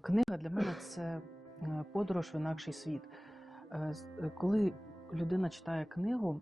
Книга для мене це е, подорож в інакший світ. Е, е, Коли людина читає книгу,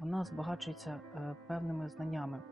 вона збагачується певними знаннями.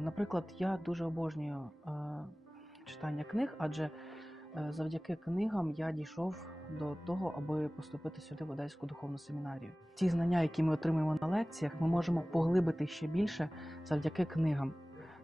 Наприклад, я дуже обожнюю читання книг, адже завдяки книгам я дійшов до того, аби поступити сюди в Одеську духовну семінарію. Ті знання, які ми отримуємо на лекціях, ми можемо поглибити ще більше завдяки книгам.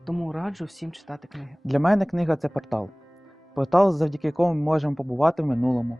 Тому раджу всім читати книги. Для мене книга це портал. Портал, завдяки якому ми можемо побувати в минулому,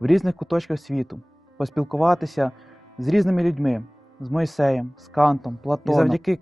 в різних куточках світу, поспілкуватися з різними людьми, з Мойсеєм, з Кантом, Платоном. І завдяки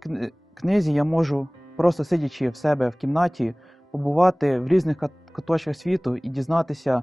книзі я можу, просто сидячи в себе в кімнаті, побувати в різних куточках світу і дізнатися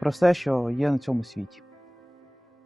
про все, що є на цьому світі.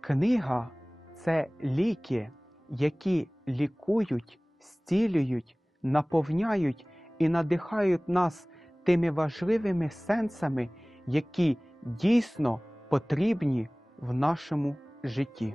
Книга це ліки, які лікують, зцілюють, наповняють і надихають нас тими важливими сенсами, які дійсно потрібні в нашому житті.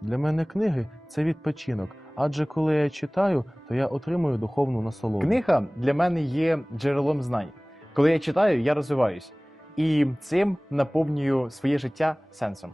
Для мене книги це відпочинок, адже коли я читаю, то я отримую духовну насолоду. Книга для мене є джерелом знань. Коли я читаю, я розвиваюсь. І цим наповнюю своє життя сенсом.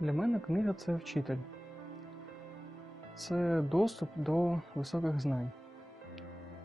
Для мене книга це вчитель. Це доступ до високих знань.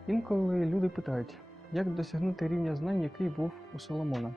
Інколи люди питають, як досягнути рівня знань, який був у Соломона.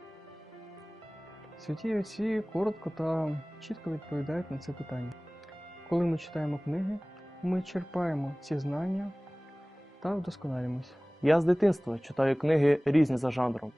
Святі отці коротко та чітко відповідають на це питання. Коли ми читаємо книги, ми черпаємо ці знання та вдосконалюємось. Я з дитинства читаю книги різні за жанром,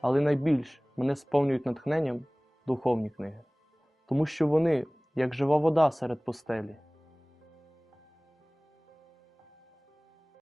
але найбільш мене сповнюють натхненням духовні книги, тому що вони як жива вода серед пустелі,